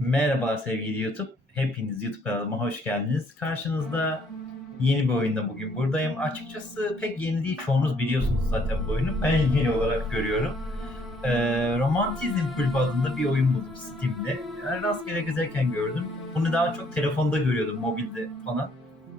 Merhaba sevgili YouTube. Hepiniz YouTube kanalıma hoş geldiniz. Karşınızda yeni bir oyunda bugün buradayım. Açıkçası pek yeni değil. Çoğunuz biliyorsunuz zaten bu oyunu. Ben yeni olarak görüyorum. Ee, Romantizm Kulübü adında bir oyun buldum Steam'de. Yani rastgele gezerken gördüm. Bunu daha çok telefonda görüyordum, mobilde falan.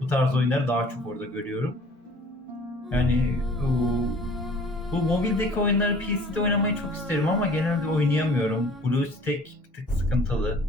Bu tarz oyunları daha çok orada görüyorum. Yani bu mobildeki oyunları PC'de oynamayı çok isterim ama genelde oynayamıyorum. BlueStack tık sıkıntılı.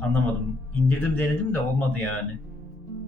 Anlamadım. İndirdim denedim de olmadı yani.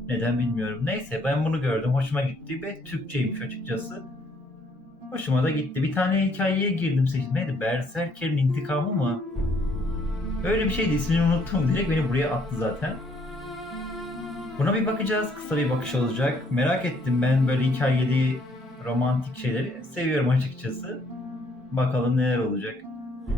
Neden bilmiyorum. Neyse ben bunu gördüm. Hoşuma gitti ve Türkçeymiş açıkçası. Hoşuma da gitti. Bir tane hikayeye girdim seçtim. Neydi? Berserker'in intikamı mı? Öyle bir şeydi. İsmini unuttum. Direkt beni buraya attı zaten. Buna bir bakacağız. Kısa bir bakış olacak. Merak ettim. Ben böyle hikayeli, romantik şeyleri seviyorum açıkçası. Bakalım neler olacak.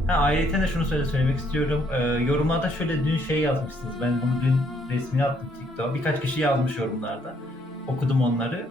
Ha ayrıca de şunu söyle söylemek istiyorum. Ee, yorumlarda şöyle dün şey yazmışsınız. Ben bunu dün resmini attım TikTok'a. Birkaç kişi yazmış yorumlarda. Okudum onları.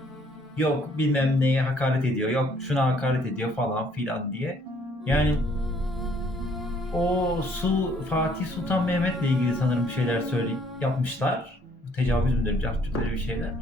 Yok bilmem neye hakaret ediyor. Yok şuna hakaret ediyor falan filan diye. Yani o Su Fatih Sultan Mehmet'le ilgili sanırım bir şeyler söyle yapmışlar. Tecavüz müdür, cahçutları bir şeyler.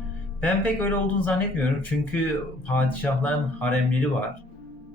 Ben pek öyle olduğunu zannetmiyorum. Çünkü padişahların haremleri var.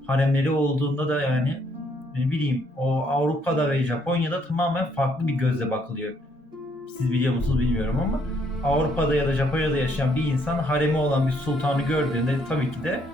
Haremleri olduğunda da yani ne bileyim o Avrupa'da ve Japonya'da tamamen farklı bir gözle bakılıyor. Siz biliyor musunuz bilmiyorum ama Avrupa'da ya da Japonya'da yaşayan bir insan haremi olan bir sultanı gördüğünde tabii ki de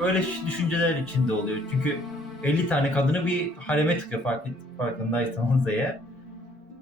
öyle düşünceler içinde oluyor. Çünkü 50 tane kadını bir hareme tıkıyor fark farkındaysanız eğer.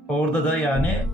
Orada da yani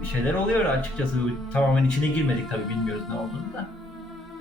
bir şeyler oluyor açıkçası. Tamamen içine girmedik tabii bilmiyoruz ne olduğunu da.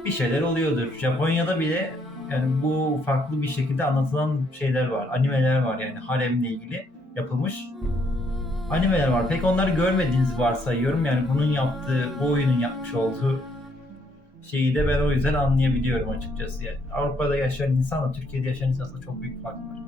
Bir şeyler oluyordur. Japonya'da bile yani bu farklı bir şekilde anlatılan şeyler var. Animeler var yani haremle ilgili yapılmış animeler var. Pek onları görmediğinizi varsayıyorum. Yani bunun yaptığı, bu oyunun yapmış olduğu şeyi de ben o yüzden anlayabiliyorum açıkçası. Yani Avrupa'da yaşayan insanla Türkiye'de yaşayan insan arasında çok büyük fark var.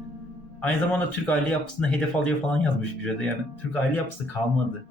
Aynı zamanda Türk aile yapısını hedef alıyor falan yazmış bir de. Yani Türk aile yapısı kalmadı.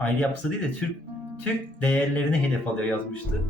Aile yapısı değil de Türk Türk değerlerini hedef alıyor yazmıştı.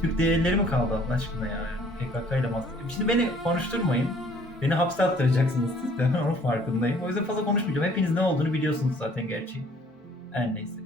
Türk değerleri mi kaldı Allah aşkına yani? PKK ile bahsediyorum. Şimdi beni konuşturmayın. Beni hapse attıracaksınız siz. Ben onun farkındayım. O yüzden fazla konuşmayacağım. Hepiniz ne olduğunu biliyorsunuz zaten gerçi. Her neyse.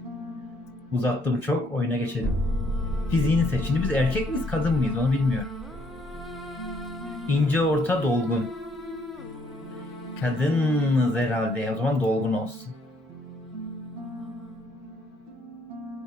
Uzattım çok. Oyuna geçelim. Fiziğini seç. Şimdi biz erkek miyiz kadın mıyız onu bilmiyorum. İnce orta dolgun. Kadınız herhalde. O zaman dolgun olsun.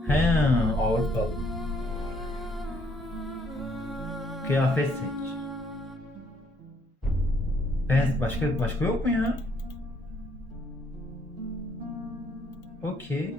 He, Avrupalı. Kıyafet seç. Ben başka başka yok mu ya? Okey.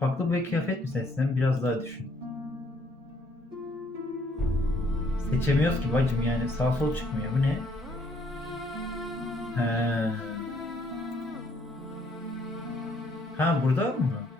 Farklı bir kıyafet mi seçsem biraz daha düşün. Seçemiyoruz ki bacım yani sağ sol çıkmıyor. Bu ne? He. Ha burada mı?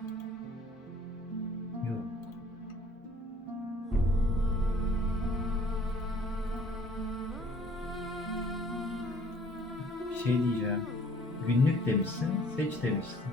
Şey diyeceğim. Günlük demişsin, seç demişsin.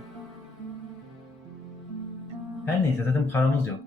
Her neyse zaten paramız yok.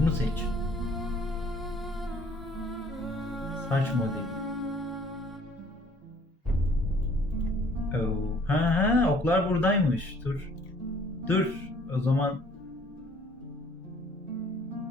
Bunu seç. Saç modeli. Oo. Ha ha oklar buradaymış. Dur. Dur. O zaman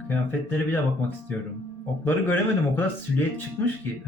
kıyafetlere daha bakmak istiyorum. Okları göremedim. O kadar silüet çıkmış ki.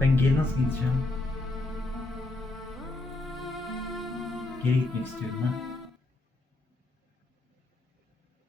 Ben geri nasıl gideceğim? Geri gitmek istiyorum ha.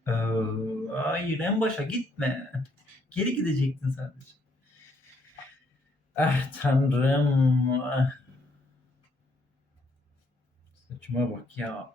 Oo, hayır en başa gitme. Geri gidecektin sadece. Ah tanrım. Ah. Saçıma bak ya.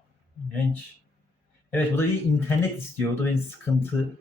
Genç. Evet bu da bir internet istiyor. O da benim sıkıntı.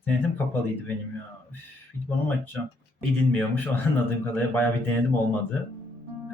İnternetim kapalıydı benim ya. Üf, bana mı açacağım? Edilmiyormuş o anladığım kadarıyla. Bayağı bir denedim olmadı.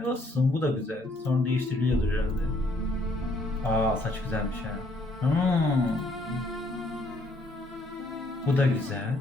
E olsun bu da güzel. Sonra değiştiriliyordur herhalde. Aa saç güzelmiş ha. Hmm. Bu da güzel.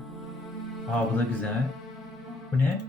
Aa bu da güzel. Bu ne?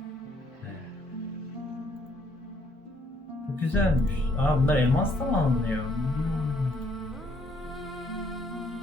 Bu güzelmiş. Aa bunlar elmas da mı alınıyor? Hmm.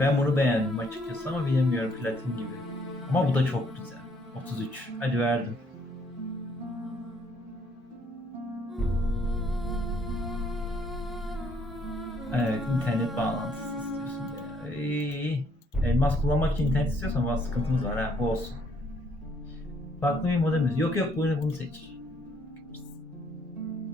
Ben bunu beğendim açıkçası ama bilemiyorum platin gibi. Ama bu da çok güzel. 33. Hadi verdim. Evet, internet bağlantısı istiyorsun. Ya. İyi, Elmas kullanmak için internet istiyorsan var sıkıntımız var ha, bu olsun. Farklı bir modemiz. Yok yok bunu, bunu seç.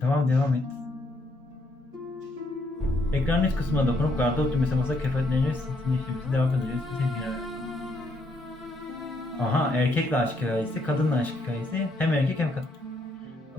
Tamam devam et. Ekranın üst kısmına dokunup garda düğmesi masa kefetlerini sinirleştirmesi devam edeceğiz. Aha erkekle aşk hikayesi, kadınla aşk hikayesi. Hem erkek hem kadın.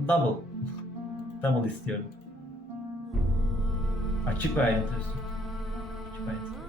Double. Double istiyorum. Açık ve ayrıntı. Açık ve ayrıntı.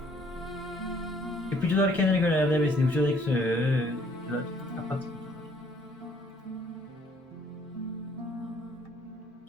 İpucuları kendine göre ayarlayabilirsin. İpucuları ilk söyle. İpucular kapat.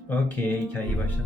Okey, hikayeyi başlat.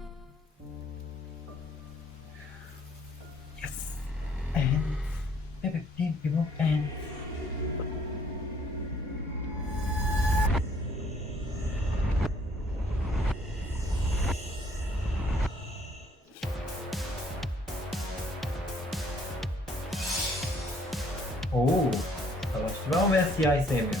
Siyahı sevmiyorum.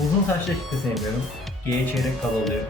Uzun saçlı de sevmiyorum. G'ye çeyrek kal oluyor.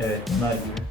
evet, bunlar gibi.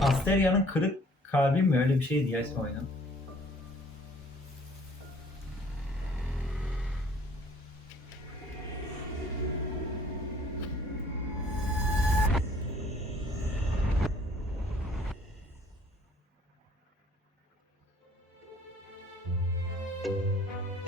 Asteria'nın kırık kalbi mi öyle bir şeydi ya oyunun.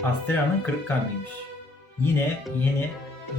Asteria'nın kırık kalbiymiş. Yine, yeni,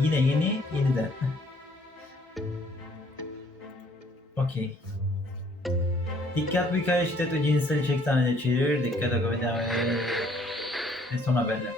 yine yeni, yeniden. Okey. Dikkat büyük hayal şiddet ve cinsel içerik sahnede çevirir. Dikkat akabinde. Ve son haberler.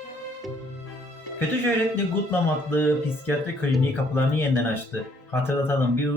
Kötü şöhretli Gutlam adlı psikiyatri kliniği kapılarını yeniden açtı. Hatırlatalım bir,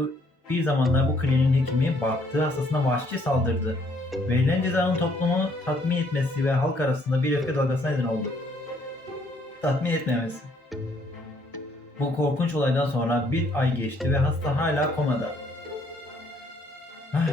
bir zamanlar bu kliniğin hekimi baktığı hastasına vahşice saldırdı. Verilen cezanın toplumu tatmin etmesi ve halk arasında bir öfke dalgasına neden oldu. Tatmin etmemesi. Bu korkunç olaydan sonra bir ay geçti ve hasta hala komada.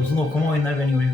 Uzun okuma oyunlar beni yoruyor.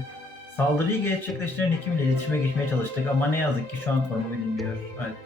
Saldırıyı gerçekleştiren hekim ile iletişime geçmeye çalıştık ama ne yazık ki şu an konumu bilinmiyor. Evet.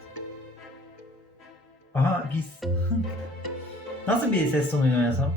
Aha biz... Nasıl bir ses tonu oynasam?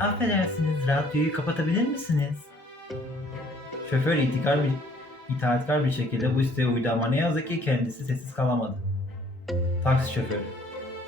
Affedersiniz radyoyu kapatabilir misiniz? Şoför itikar bir, itaatkar bir şekilde bu isteğe uydu ama ne yazık ki kendisi sessiz kalamadı. Taksi şoförü.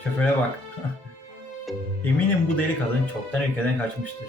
Şoföre bak. Eminim bu deli kadın çoktan ülkeden kaçmıştır.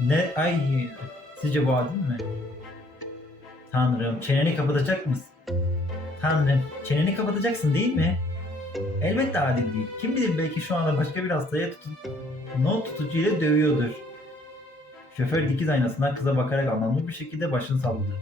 Ne? Ay sizce bu adil mi? Tanrım çeneni kapatacak mısın? Tanrım çeneni kapatacaksın değil mi? Elbette adil değil. Kim bilir belki şu anda başka bir hastaya tutun, not tutucu ile dövüyordur. Şoför dikiz aynasından kıza bakarak anlamlı bir şekilde başını salladı.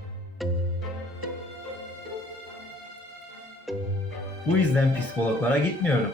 Bu yüzden psikologlara gitmiyorum.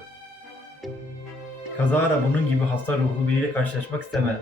Kazara bunun gibi hasta ruhlu biriyle karşılaşmak istemem.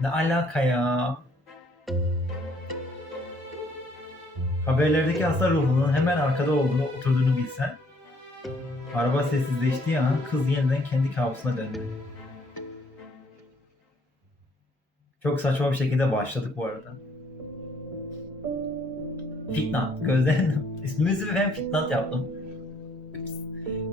Ne alaka ya? Haberlerdeki hasta ruhunun hemen arkada olduğunu oturduğunu bilsen. Araba sessizleştiği an kız yeniden kendi kabusuna döndü. Çok saçma bir şekilde başladık bu arada. Fitnat. Gözlerini... İsmimizi ben Fitnat yaptım.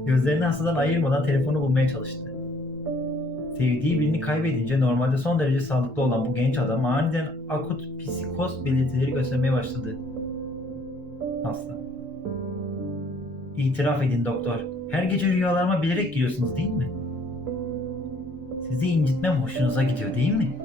Gözlerini hastadan ayırmadan telefonu bulmaya çalıştı. Sevdiği birini kaybedince normalde son derece sağlıklı olan bu genç adam aniden akut psikoz belirtileri göstermeye başladı. Hasta. İtiraf edin doktor. Her gece rüyalarıma bilerek giriyorsunuz değil mi? Sizi incitmem hoşunuza gidiyor değil mi?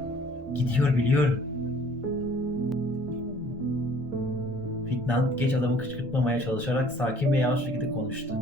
Gidiyor biliyorum. Fitnat genç adamı kışkırtmamaya çalışarak sakin ve yavaş şekilde konuştu.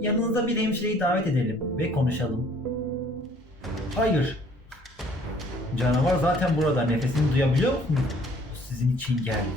Yanınıza bir hemşireyi davet edelim ve konuşalım. Hayır. Canavar zaten burada. Nefesini duyabiliyor musun? Bu sizin için geldi.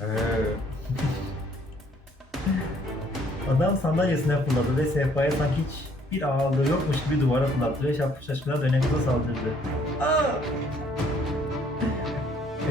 Ee. Adam sandalyesine fırladı ve sehpaya sanki hiç bir ağırlığı yokmuş gibi duvara fırlattı şapkı şaşkına dönen kıza saldırdı. Aa!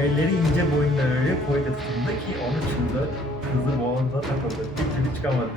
Elleri ince boyundan öyle koydu tutuldu ki onu çıldı. Kızı boğazına takıldı. Bir türlü çıkamadı.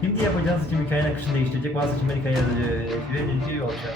Şimdi yapacağınız için hikayenin akışını değiştirecek bazı seçimler hikayeleri olacak.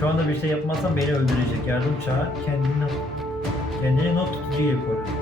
Şu anda bir şey yapmazsam beni öldürecek. Yardım çağır. Kendini, kendini not tutucuyla koru.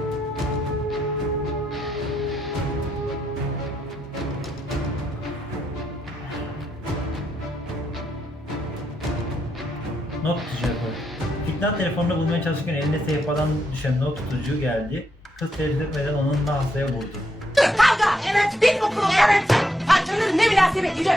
Telefonunu bulmaya çalışırken eline sehpadan düşen not tutucu geldi. Kız tereddüt etmeden onunla hastaya vurdu. Kavga evet bil okulu evet. Parçaları ne münasebet yürü.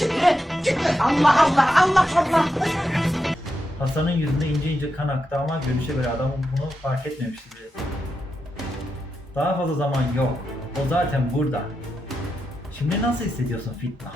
Yürü yürü. Allah Allah Allah Allah. Hasan'ın yüzünde ince ince kan aktı ama görünüşe göre adam bunu fark etmemişti bile. Daha fazla zaman yok. O zaten burada. Şimdi nasıl hissediyorsun Fitnat?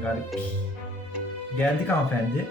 Garip. Geldik hanımefendi.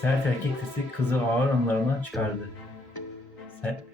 Sert erkek sesi kızı ağır anılarından çıkardı. Sen,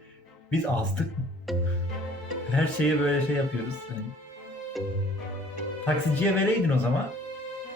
biz azdık mı? Her şeye böyle şey yapıyoruz. Hani. Taksiciye vereydin o zaman.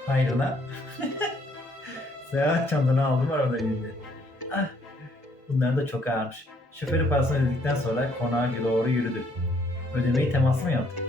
Hayrına. Seyahat çantanı aldım arada elinde. Ah, bunlar da çok ağırmış. Şoförü parasını ödedikten sonra konağa doğru yürüdü. Ödemeyi temaslı mı yaptı?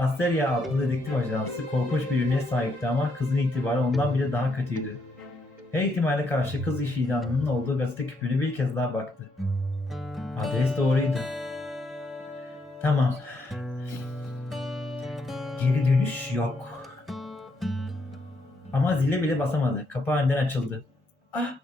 Asteria adlı dedektif ajansı korkunç bir ürüne sahipti ama kızın itibarı ondan bile daha kötüydü. Her ihtimale karşı kız iş ilanının olduğu gazete küpüne bir kez daha baktı. Adres doğruydu. Tamam. Geri dönüş yok. Ama zile bile basamadı. Kapı aniden açıldı. Ah!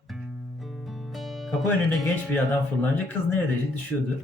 Kapı önüne genç bir adam fırlanınca kız neredeyse düşüyordu.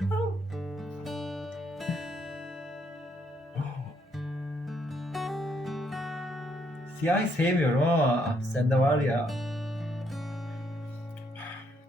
Siyahı sevmiyorum ama sende var ya.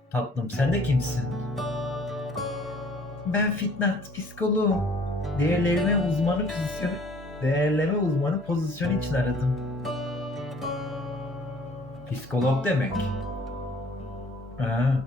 Tatlım sen de kimsin? Ben Fitnat, psikoloğum. Değerleme uzmanı pozisyonu değerleme uzmanı pozisyonu için aradım. Psikolog demek. Ha.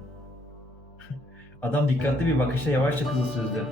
Adam dikkatli bir bakışla yavaşça kızı süzdü.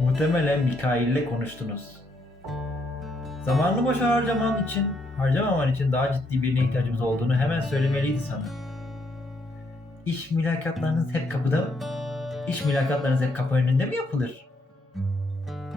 Muhtemelen Mikail ile konuştunuz. Zamanını boşa harcaman için, harcamaman için daha ciddi birine ihtiyacımız olduğunu hemen söylemeliydi sana. İş mülakatlarınız hep kapıda İş mülakatlarınız hep kapı önünde mi yapılır?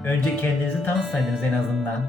Önce kendinizi tanıtsaydınız en azından.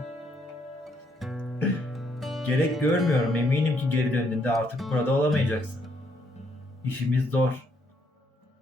Gerek görmüyorum. Eminim ki geri döndüğünde artık burada olamayacaksın. İşimiz zor.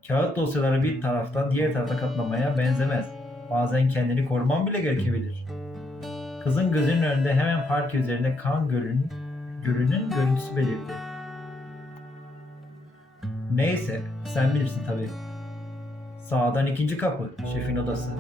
Kağıt dosyaları bir taraftan diğer tarafa katlamaya benzemez. Bazen kendini koruman bile gerekebilir. Kızın gözünün önünde hemen park üzerinde kan gölünün, gölünün görüntüsü belirdi. Neyse, sen bilirsin tabii. Sağdan ikinci kapı, şefin odası.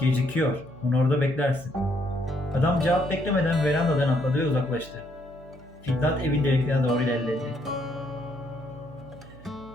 Gecikiyor, onu orada beklersin. Adam cevap beklemeden verandadan atladı ve uzaklaştı. Fitnat evin deliklerine doğru ilerledi.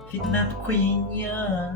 Fitnat Queen ya.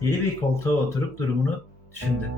Deli bir koltuğa oturup durumunu düşündü.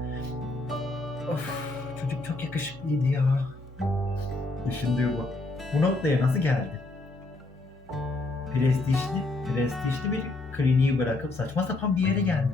Of, çocuk çok yakışıklıydı ya. Düşündüğü bu. Bu noktaya nasıl geldi? Prestijli, prestijli bir kliniği bırakıp saçma sapan bir yere geldi.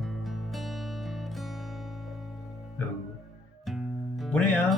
Bu ne ya?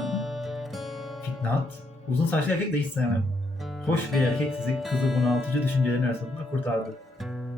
Fitnat. Uzun saçlı erkek de hiç sevmem. Hoş bir erkek sizi kızı bunaltıcı düşüncelerin arasında kurtardı.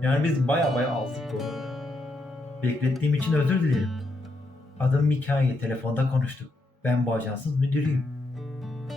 Yani biz baya baya aldık bu arada. Beklettiğim için özür dilerim. Adım Mikail. Telefonda konuştuk. Ben bu ajansın müdürüyüm.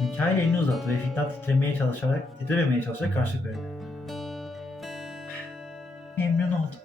Mikail elini uzattı ve Fitnat titremeye çalışarak, titrememeye çalışarak karşılık verdi. Memnun oldum.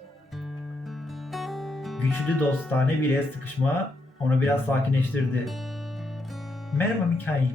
Güçlü dostane bir el sıkışma onu biraz sakinleştirdi. Merhaba Mikail.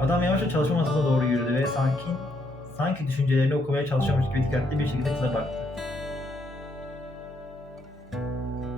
Adam yavaşça çalışma masasına doğru yürüdü ve sakin, sanki düşüncelerini okumaya çalışıyormuş gibi dikkatli bir şekilde kıza baktı.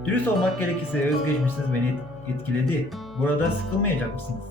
Dürüst olmak gerekirse özgeçmişiniz beni etkiledi. Burada sıkılmayacak mısınız?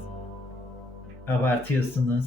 Abartıyorsunuz.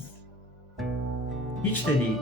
Hiç de değil.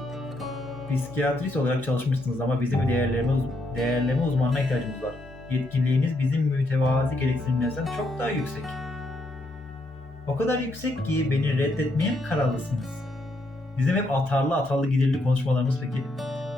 Psikiyatrist olarak çalışmışsınız ama bizim değerleme, değerleme uzmanına ihtiyacımız var. Yetkinliğiniz bizim mütevazi gereksinimlerimizden çok daha yüksek. O kadar yüksek ki beni reddetmeye mi kararlısınız? Bizim hep atarlı atarlı giderli konuşmalarımız peki.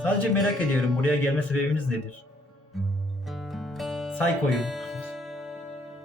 Sadece merak ediyorum buraya gelme sebebiniz nedir? Saykoyum.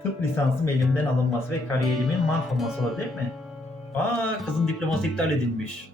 Tıp lisansım elimden alınması ve kariyerimin mahvolması olabilir mi? Aa kızın diploması iptal edilmiş.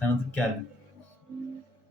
Tanıdık geldi.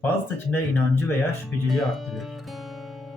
Bazı seçimler inancı veya şüpheciliği arttırır.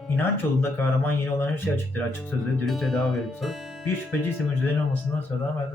İnanç yolunda kahraman yeni olan her şey açıktır. Açık sözlü, dürüst ve daha verimsel. Bir şüpheci ise mucizelerin olmasından sonra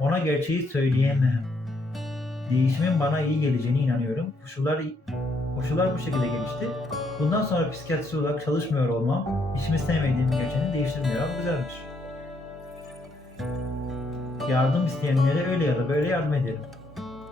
ona gerçeği söyleyemem. Değişimin bana iyi geleceğine inanıyorum. Koşullar, koşullar bu şekilde gelişti. Bundan sonra psikiyatrist olarak çalışmıyor olmam, işimi sevmediğim gerçeğini değiştirmiyor ama güzelmiş. Yardım isteyenlere öyle ya da böyle yardım ederim.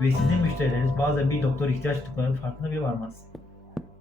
Ve sizin müşterileriniz bazen bir doktor ihtiyaç duyduklarının farkına bir varmaz.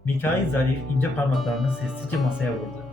Mikail zarif ince parmaklarını sessizce masaya vurdu.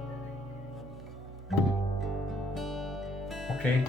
Okey.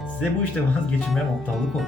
Size bu işte vazgeçilmem aptallık olur.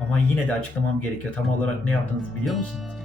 Ama yine de açıklamam gerekiyor. Tam olarak ne yaptığınızı biliyor musunuz?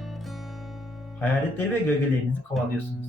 Hayaletleri ve gölgelerinizi kovalıyorsunuz.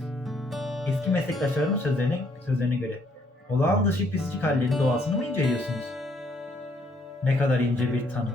Eski meslektaşlarımın sözlerine, sözlerine göre olağan dışı pislik hallerin doğasını mı inceliyorsunuz? Ne kadar ince bir tanım.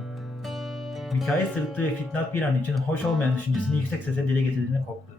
Mikail sırıttı ve Fitnat bir an için hoş olmayan düşüncesini yüksek sesle dile getirdiğine korktu.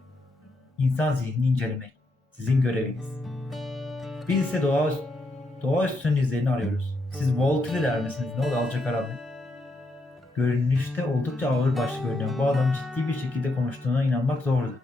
İnsan zihnini incelemek. Sizin göreviniz. Biz ise doğa, doğaüstünün izlerini arıyoruz. Siz Voltaire'ler misiniz? Ne oldu alçakaranlık? Görünüşte oldukça ağır başlı görünüyor. Bu adam ciddi bir şekilde konuştuğuna inanmak zordu.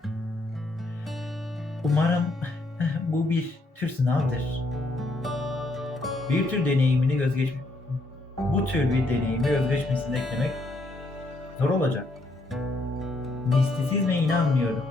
Umarım bu bir tür sınavdır. Bir tür deneyimini gözgeç bu tür bir deneyimi özgeçmesine eklemek zor olacak. Mistisizme inanmıyorum.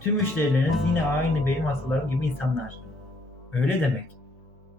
Tüm müşterileriniz yine aynı benim hastalarım gibi insanlar. Öyle demek.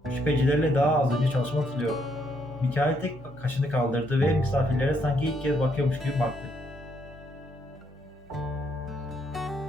Şüphecilerle daha az önce çalışmak istiyorum. Mikail tek kaşını kaldırdı ve misafirlere sanki ilk kez bakıyormuş gibi baktı.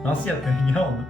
Nasıl yapıyorsun ya onu?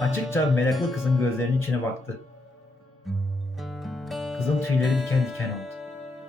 Açıkça meraklı kızın gözlerinin içine baktı. Kızın tüyleri diken diken oldu.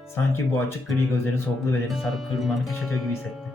Sanki bu açık gri gözlerin soğukluğu bedenini sarıp kırmanı keşfediyor gibi hissetti.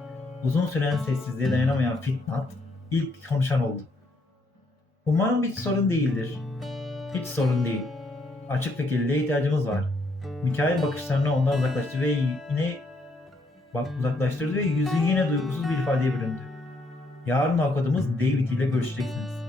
Uzun süren sessizliğe dayanamayan Fitnat ilk konuşan oldu. Umarım hiç sorun değildir. Hiç sorun değil. Açık fikirliliğe ihtiyacımız var. Mikail bakışlarını ondan uzaklaştı ve yine bak uzaklaştırdı ve yüzü yine duygusuz bir ifadeye büründü. Yarın avukatımız David ile görüşeceksiniz.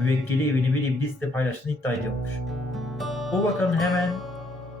Müvekkili evini bir iblisle paylaştığını iddia ediyormuş. Bu vakanın hemen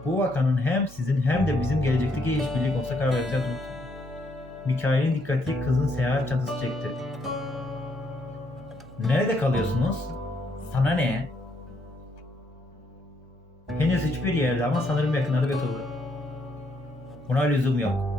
bu vakanın hem sizin hem de bizim gelecekteki işbirliği olsa karar vereceğiz. Mikail'in dikkati kızın seyahat çantası çekti. Nerede kalıyorsunuz? Sana ne? Henüz hiçbir yerde ama sanırım yakınlarda bir oturdu. Buna lüzum yok.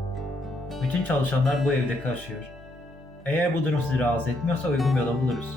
Bütün çalışanlar bu evde yaşıyor. Eğer bu durum sizi rahatsız etmiyorsa uygun bir oda buluruz.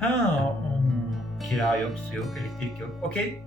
Ha, hmm, kira yok, su yok, elektrik yok. Okey.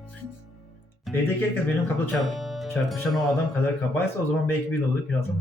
Evdeki herkes benim kapı çarp çarpışan o adam kadar kabaysa o zaman belki bir odalı kirasam.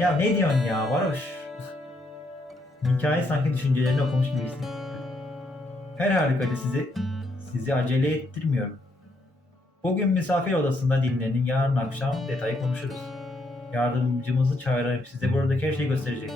Ya ne diyorsun ya varoş? Hikaye sanki düşüncelerini okumuş gibi hissetti. Her halükarda sizi sizi acele ettirmiyorum. Bugün misafir odasında dinlenin, yarın akşam detayı konuşuruz. Yardımcımızı çağırayım, size buradaki her şeyi gösterecek.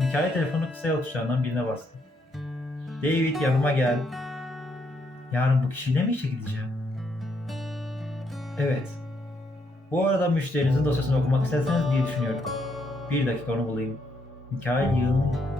Hikaye telefonu kısa tuşlarından birine bastı. David yanıma gel. Yarın bu kişiyle mi işe gideceğim? Evet. Bu arada müşterinizin dosyasını okumak isterseniz diye düşünüyorum. Bir dakika onu bulayım. Mikail yığın.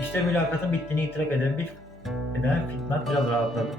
İşte mülakatın bittiğini itiraf eden bir eden Fitnat biraz rahatladı.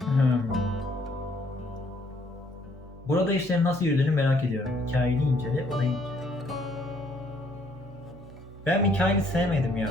Hmm. Burada işlerin nasıl yürüdüğünü merak ediyorum. Hikayeni incele, o da incele. Ben Mikail'i sevmedim ya.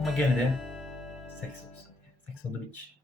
Ama gene de seks olsun. Seks oldu biç.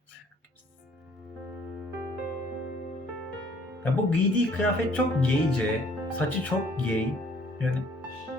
Ya bu giydiği kıyafet çok gayce. Saçı çok gay. Yani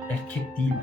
erkek değil.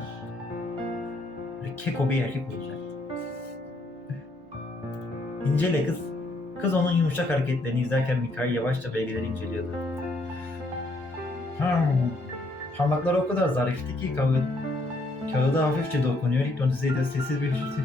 Keko bir erkek olacak. İncele kız. Kız onun yumuşak hareketlerini izlerken Mikail yavaşça belgeleri inceliyordu. Hmm. Parmakları o kadar zarifti ki kağıt, kağıda hafifçe dokunuyor. Hipnotizeyde sessiz bir şekilde.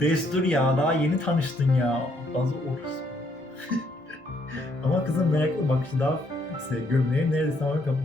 Destur ya daha yeni tanıştın ya. Bazı orası. Ama kızın meraklı bakışı daha yüksek. Gömleği neredeyse tamamen kapattı.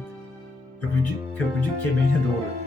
Köpücük, köpücük kemiğine doğru.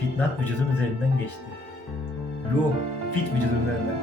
Fitnat vücudun üzerinden geçti. Ruh, fit vücudun üzerinden.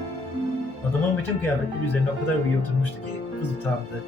Adamın bütün kıyafetleri üzerine o kadar iyi oturmuştu ki kız utandı.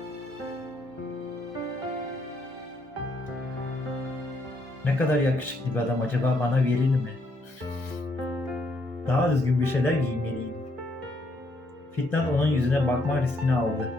Ne kadar yakışıklı bir adam acaba bana verir mi? Daha düzgün bir şeyler giymeliyim. Fitnat onun yüzüne bakma riskini aldı.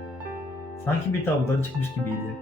Sanki bir tablodan çıkmış gibiydi.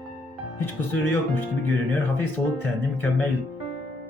Hiç kusuru yokmuş gibi görünüyor. Hafif soluk tenli, mükemmel.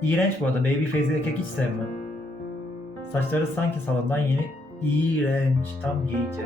İğrenç bu arada. Baby face erkek hiç sevmem. Saçları sanki salondan yeni. İğrenç. Tam geyince.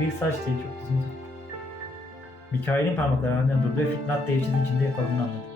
Bir saç değil çok uzun. Mikail'in parmakları aniden durdu ve Fitnat devçinin içinde yakaladığını anladı.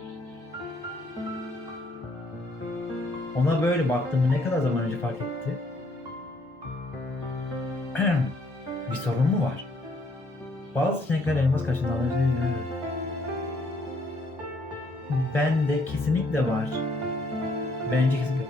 Ona böyle baktığımı ne kadar zaman önce fark etti? bir sorun mu var? Bazı seçenekler elmas kaşından Ben de kesinlikle var. Bence kesinlikle.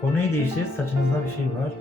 Konuyu değiştir, saçınızda bir şey var.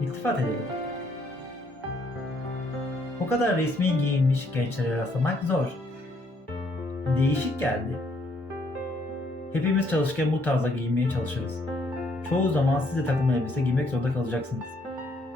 İltifat edelim. O kadar resmi giyinmiş gençlere rastlamak zor. Değişik geldi. Hepimiz çalışırken bu tarzda giyinmeye çalışırız. Çoğu zaman siz de takım elbise giymek zorunda kalacaksınız.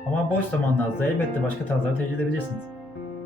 Ama boş zamanlarınızda elbette başka tarzlar tercih edebilirsiniz.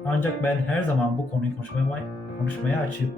Ancak ben her zaman bu konuyu konuşmaya, konuşmaya açığım.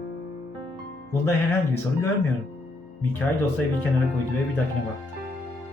Bunda herhangi bir sorun görmüyorum. Mikail dosyayı bir kenara koydu ve bir dahakine baktı.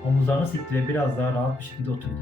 Omuzlarını sikti ve biraz daha rahat bir şekilde oturdu.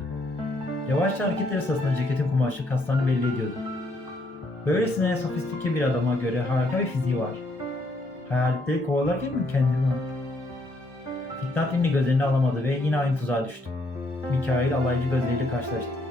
Yavaşça hareketleri sırasında ceketin kumaşı kaslarını belli ediyordu. Böylesine sofistike bir adama göre harika bir fiziği var. Hayaletleri kovalarken mi kendimi attı? Fitnat yine gözlerini alamadı ve yine aynı tuzağa düştü. Mikail alaycı gözleriyle karşılaştı.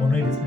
Konuyu resmi.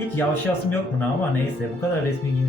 Hiç yavşayasım yok buna ama neyse bu kadar resmi gibi.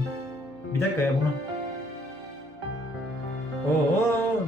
Bir dakika ya bunu. Oo,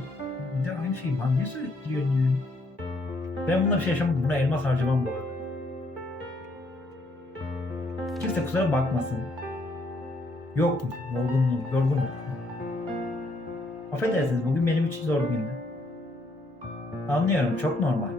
bir de aynı şeyi bana niye söylettiriyorsun ya? Ben bunda bir şey yaşamadım. Buna elmas harcamam bu arada. Kimse kusura bakmasın. Yok mu? Yorgunluğum, yorgunum. Affedersiniz bugün benim için zor bir gündü. Anlıyorum çok normal.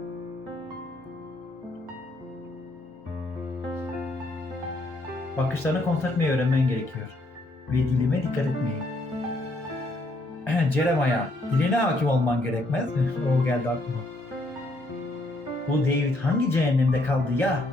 Bakışlarına kontrol etmeyi öğrenmen gerekiyor. Ve dilime dikkat etmeyi. Jeremiah, diline hakim olman gerekmez? O geldi aklıma. Bu David hangi cehennemde kaldı ya?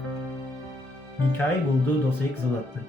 Mikail bulduğu dosyayı kızılattı.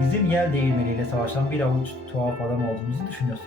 Bizim yer değirmeniyle savaşan bir avuç tuhaf adam olduğumuzu düşünüyorsun.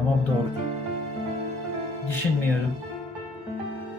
Ama bu doğru değil. Düşünmüyorum.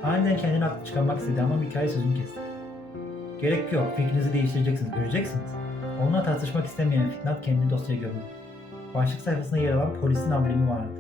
Aniden kendini haklı çıkarmak istedi ama Mikail sözünü kesti. Gerek yok, fikrinizi değiştireceksiniz, göreceksiniz. Onunla tartışmak istemeyen Fitnat kendini dosyaya gömdü. Başlık sayfasında yer alan polisin amblemi vardı.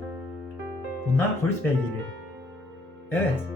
Bunlar polis belgeleri. Evet.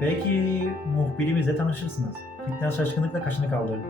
Belki muhbirimizle tanışırsınız. Fitnat şaşkınlıkla kaşını kaldırdı.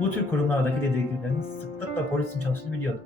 Bu tür kurumlardaki dedektiflerin sıklıkla polisin çalıştığını biliyordu.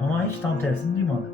Ama hiç tam tersini duymadı.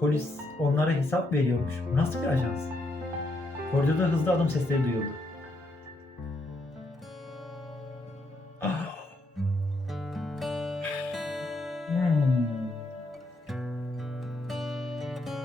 Polis onlara hesap veriyormuş. Bu nasıl bir ajans? Koridorda hızlı adım sesleri duyuldu.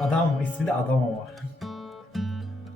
Adam, ismi de adam ama.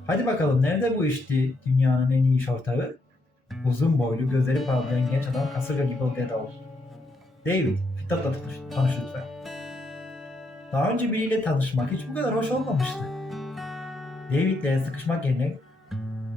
Hadi bakalım nerede bu işti dünyanın en iyi iş? Uzun boylu, gözleri parlayan genç adam kasırga gibi odaya daldı. David, Fitnat'la tanış, tanış lütfen. Daha önce biriyle tanışmak hiç bu kadar hoş olmamıştı. David'le sıkışmak yerine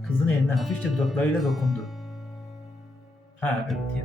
kızın eline hafifçe dudaklarıyla dokundu. Ha, evet diye.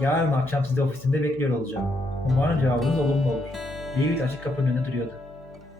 Yarın akşam sizi ofisimde bekliyor olacağım. Umarım cevabınız olumlu olur. David açık kapının önünde duruyordu.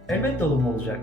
Elbette olumlu olacak.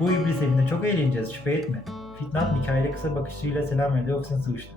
Bu iblis evinde çok eğleneceğiz, şüphe etme. Fitnat Mikail'e kısa bakışıyla selam verdi ofisine sıvıştı.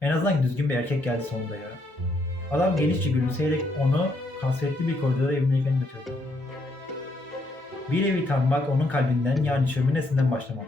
En azından düzgün bir erkek geldi sonunda ya. Adam genişçe gülümseyerek onu kasvetli bir koridorda evindeyken götürdü. Bir evi tanımak onun kalbinden yani şöminesinden başlamalı.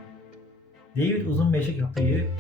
David uzun beşik kapıyı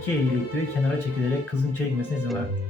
iki eliyle itti ve kenara çekilerek kızın içeri girmesine izin verdi.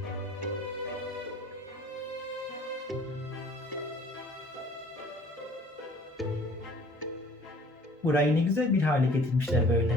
Burayı ne güzel bir hale getirmişler böyle.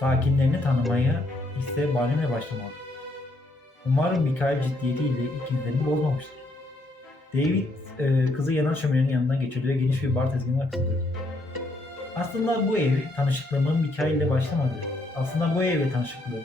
Sakinlerini tanımaya ise Barnum'la başlamalı. Umarım Mikael ciddiyetiyle ikizlerini bozmamıştır. David e, kızı yanan şöminenin yanından geçirdi ve geniş bir bar tezgahının arkasında durdu. Aslında bu ev tanışıklığımın Mikael ile başlamadı. Aslında bu evle tanışıklığı.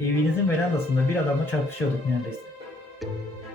Evinizin verandasında bir adamla çarpışıyorduk neredeyse.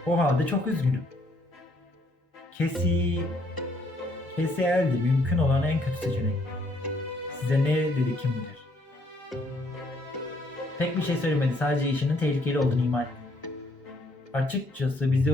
O halde çok üzgünüm. Kesi... Kesi eldi mümkün olan en kötü seçenek. Size ne dedi kim bilir. Pek bir şey söylemedi. Sadece işinin tehlikeli olduğunu ima etti. Açıkçası bizi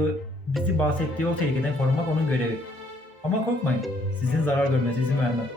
bizi bahsettiği o tehlikeden korumak onun görevi. Ama korkmayın. Sizin zarar görmenize izin vermem.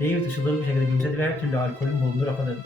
David ışıldalı bir şekilde gülümsedi ve her türlü alkolün bulunduğu rafa döndü.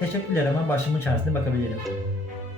Teşekkürler ama başımın çaresine bakabilirim.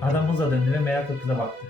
Adam hızla döndü ve merakla kıza baktı.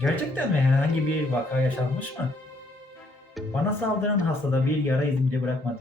Gerçekten mi? Herhangi bir vaka yaşanmış mı? Bana saldıran hastada bir yara izi bile bırakmadı.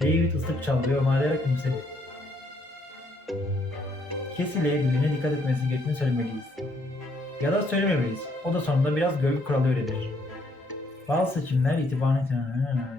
David ıslık ve omalayarak gülümsedi. Kesil'e diline dikkat etmesi gerektiğini söylemeliyiz. Ya da söylememeliyiz. O da sonunda biraz görgü kuralı öğrenir. Bazı seçimler itibarını...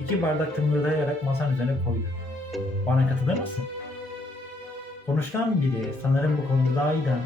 İki bardak tıngırdayarak masanın üzerine koydu. Bana katılır mısın? Konuşkan biri sanırım bu konuda daha iyi de-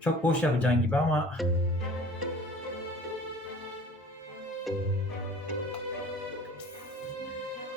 Çok boş yapacağın gibi ama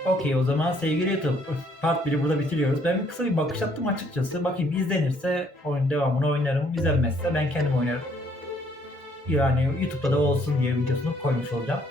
Okey o zaman sevgili YouTube part 1'i burada bitiriyoruz. Ben bir kısa bir bakış attım açıkçası. Bakayım izlenirse oyun devamını oynarım. İzlenmezse ben kendim oynarım. Yani YouTube'da da olsun diye videosunu koymuş olacağım.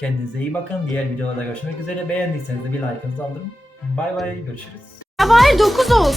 Kendinize iyi bakın. Diğer videolarda görüşmek üzere. Beğendiyseniz de bir like'ınızı alırım. Bay bay görüşürüz. Hayır 9 olsun.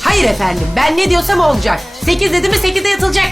Hayır efendim ben ne diyorsam olacak. 8 dedi mi 8'de yatılacak.